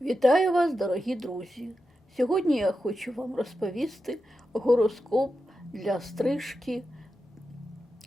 Вітаю вас, дорогі друзі! Сьогодні я хочу вам розповісти гороскоп для стрижки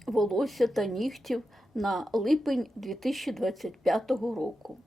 волосся та нігтів на липень 2025 року.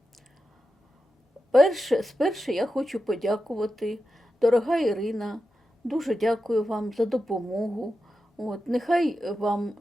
Перше, спершу я хочу подякувати, дорога Ірина, дуже дякую вам за допомогу. От, нехай вам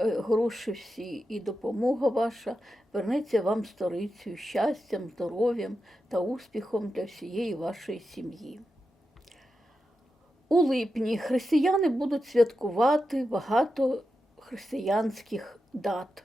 гроші всі і допомога ваша вернеться вам сторицею, щастям, здоров'ям та успіхом для всієї вашої сім'ї. У липні християни будуть святкувати багато християнських дат.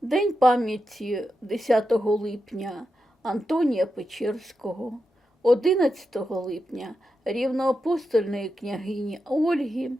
День пам'яті 10 липня Антонія Печерського, 11 липня рівноапостольної княгині Ольги,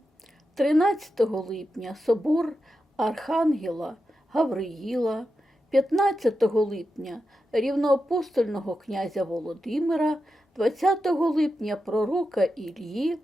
13 липня собор Архангела Гавриїла, 15 липня рівноапостольного князя Володимира, 20 липня пророка Ілії,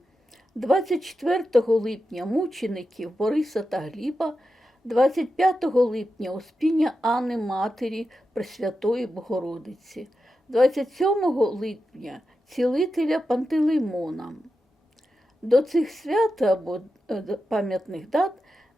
24 липня мучеників Бориса та Гліба, 25 липня Успіння Анни Матері Пресвятої Богородиці, 27 липня цілителя Пантелеймона. До цих свят або е, пам'ятних дат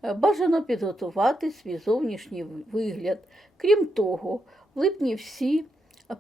бажано підготувати свій зовнішній вигляд. Крім того, в липні всі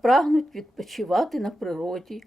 прагнуть відпочивати на природі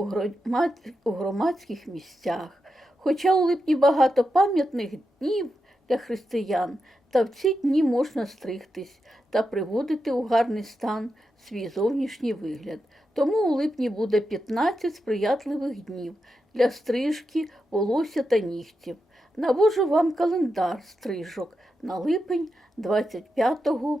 у громадських місцях. Хоча у липні багато пам'ятних днів для християн, та в ці дні можна стригтись та приводити у гарний стан свій зовнішній вигляд. Тому у липні буде 15 сприятливих днів для стрижки, волосся та нігтів. Навожу вам календар стрижок на липень 25-го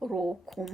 року.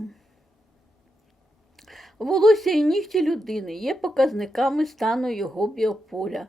Волосся і нігті людини є показниками стану його біополя,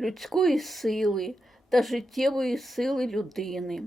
людської сили та життєвої сили людини.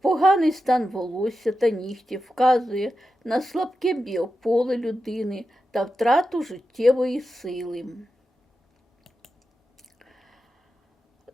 Поганий стан волосся та нігтів вказує на слабке біополе людини та втрату життєвої сили.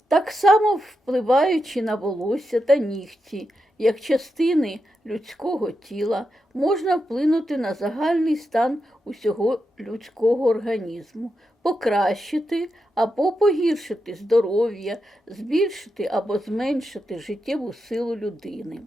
Так само впливаючи на волосся та нігті, як частини людського тіла, можна вплинути на загальний стан усього людського організму, покращити або погіршити здоров'я, збільшити або зменшити життєву силу людини.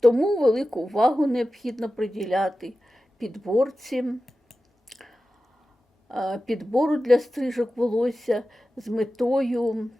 Тому велику увагу необхідно приділяти підборці, підбору для стрижок волосся з метою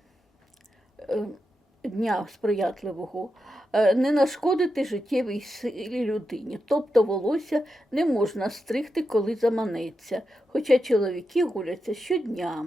дня сприятливого, е, не нашкодити життєвій силі людині. Тобто волосся не можна стригти, коли заманеться, хоча чоловіки гуляться щодня.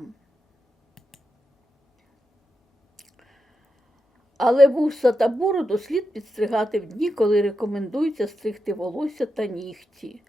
Але вуса та бороду слід підстригати в дні, коли рекомендується стригти волосся та нігті.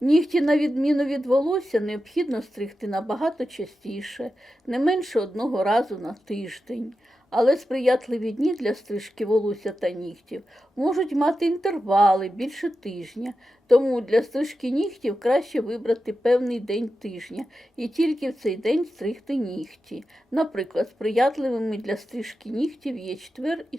Нігті, на відміну від волосся, необхідно стригти набагато частіше, не менше одного разу на тиждень. Але сприятливі дні для стрижки волосся та нігтів можуть мати інтервали більше тижня, тому для стрижки нігтів краще вибрати певний день тижня і тільки в цей день стригти нігті. Наприклад, сприятливими для стрижки нігтів є четвер і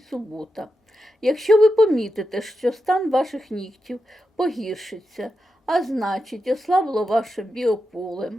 субота. Якщо ви помітите, що стан ваших нігтів погіршиться, а значить, ослабло ваше біополе,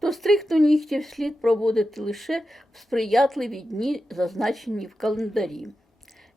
то стригту нігтів слід проводити лише в сприятливі дні, зазначені в календарі.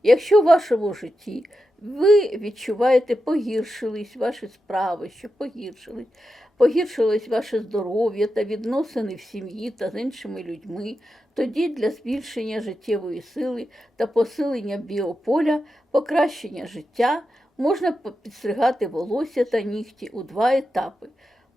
Якщо в вашому житті ви відчуваєте, погіршились ваші справи, що погіршились, погіршилось ваше здоров'я та відносини в сім'ї та з іншими людьми, тоді для збільшення життєвої сили та посилення біополя, покращення життя можна підстригати волосся та нігті у два етапи.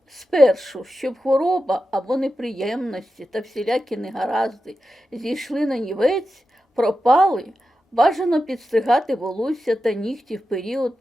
Спершу, щоб хвороба або неприємності та всілякі негаразди зійшли на нівець, пропали, бажано підстригати волосся та нігті в період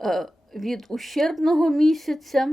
е, від ущербного місяця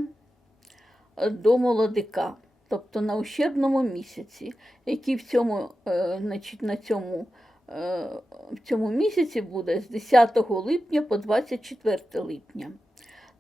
е, до молодика, тобто на ущербному місяці, який в цьому, е, значить, на цьому, в цьому місяці буде з 10 липня по 24 липня.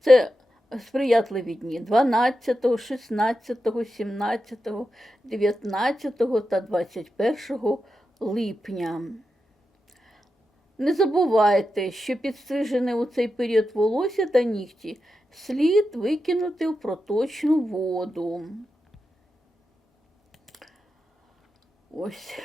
Це сприятливі дні 12, 16, 17, 19 та 21 липня. Не забувайте, що підстрижене у цей період волосся та нігті слід викинути в проточну воду. Ось,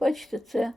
бачите, це, е,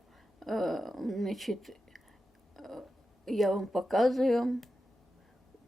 значить, е, я вам показую,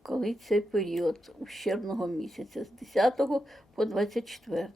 коли цей період ущербного місяця з 10 по 24.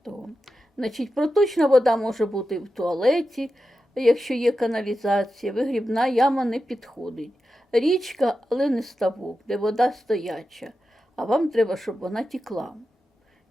Значить, проточна вода може бути в туалеті, якщо є каналізація, вигрібна яма не підходить. Річка, але не ставок, де вода стояча. А вам треба, щоб вона тікла.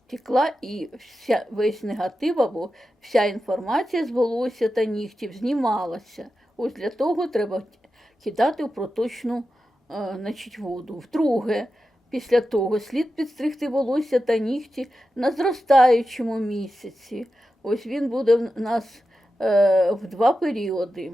Тікла і вся, весь негатив або вся інформація з волосся та нігтів знімалася. Ось для того треба кидати в проточну е, значить, воду. Вдруге, після того слід підстригти волосся та нігті на зростаючому місяці. Ось він буде в нас е, в два періоди.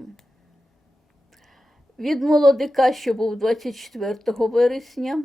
Від молодика, що був 24 вересня,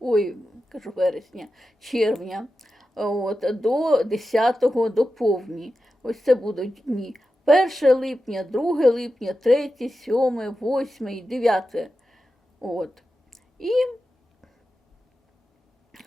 ой, кажу вересня, червня, от, до 10-го, до повні. Ось це будуть дні. 1 липня, 2 липня, 3, 7, 8, 9. От. І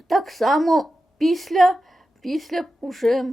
так само після, після уже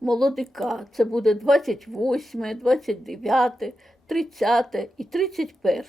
молодика. Це буде 28, 29, 30 і 31.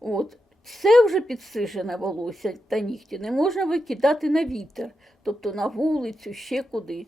От. Це вже підстрижене волосся та нігті не можна викидати на вітер, тобто на вулицю, ще кудись.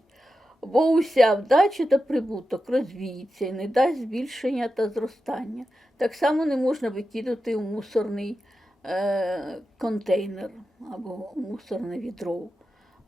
Бо уся вдача та прибуток розвіється і не дасть збільшення та зростання. Так само не можна викидати у мусорний е, контейнер або мусорне відро.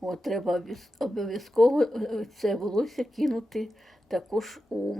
От, треба обов'язково е, це волосся кинути також у.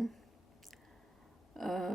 Е,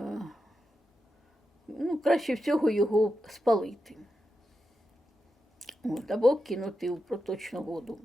ну, краще всього його спалити. От, або кинути в проточну воду.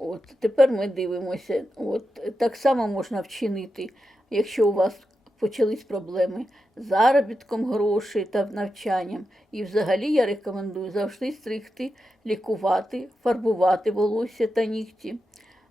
От, Тепер ми дивимося, от, так само можна вчинити, якщо у вас почались проблеми з заробітком грошей та навчанням. І взагалі я рекомендую завжди стригти, лікувати, фарбувати волосся та нігті,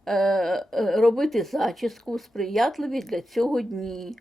е, е, робити зачіску, сприятливі для цього дні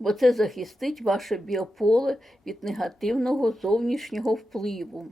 бо це захистить ваше біополе від негативного зовнішнього впливу.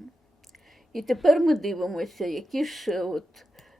І тепер ми дивимося, які ж, от,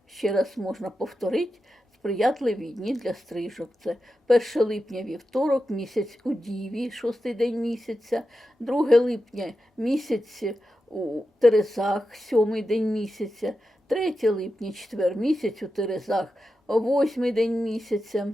ще раз можна повторити, сприятливі дні для стрижок. Це 1 липня вівторок, місяць у Діві, шостий день місяця, 2 липня місяць у Терезах, сьомий день місяця, 3 липня четвер місяць у Терезах, восьмий день місяця.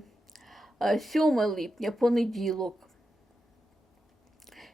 7 липня, понеділок.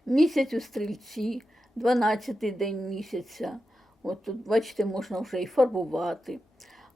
Місяць у стрільці, 12-й день місяця. От тут, бачите, можна вже і фарбувати.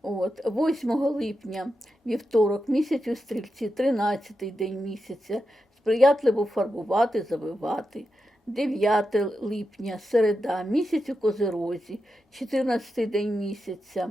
От, 8 липня, вівторок, місяць у стрільці, 13-й день місяця. Сприятливо фарбувати, завивати. 9 липня, середа, місяць у козирозі, 14-й день місяця.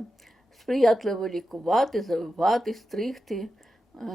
Сприятливо лікувати, завивати, стригти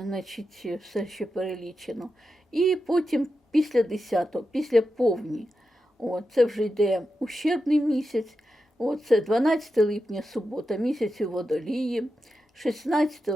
значить, все ще перелічено. І потім після 10-го, після повні, о, це вже йде ущербний місяць. О, це 12 липня, субота, місяць у водолії, 16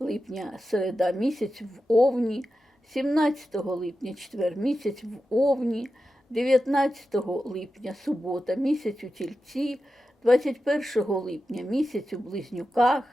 липня середа місяць в Овні, 17 липня четвер місяць в Овні, 19 липня субота, місяць у тільці, 21 липня місяць у близнюках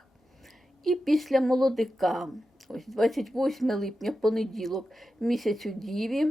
і після молодика. Ось 28 липня, понеділок, місяць у Діві,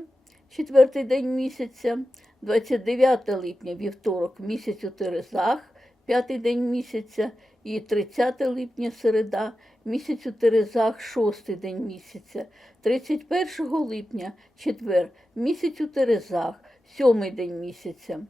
четвертий день місяця, 29 липня, вівторок, місяць у Терезах, п'ятий день місяця, і 30 липня середа, місяць у Терезах, шостий день місяця, 31 липня, четвер, місяць у Терезах, сьомий день місяця.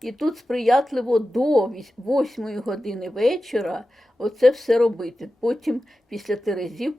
І тут сприятливо до 8 години вечора оце все робити. Потім після Терезів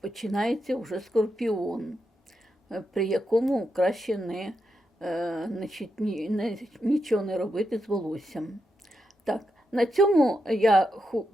починається вже скорпіон, при якому краще не, е, значить, ні, не, нічого не робити з волоссям. Так, на цьому я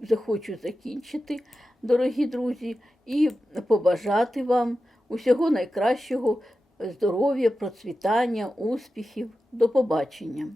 захочу закінчити, дорогі друзі, і побажати вам усього найкращого здоров'я, процвітання, успіхів. До побачення.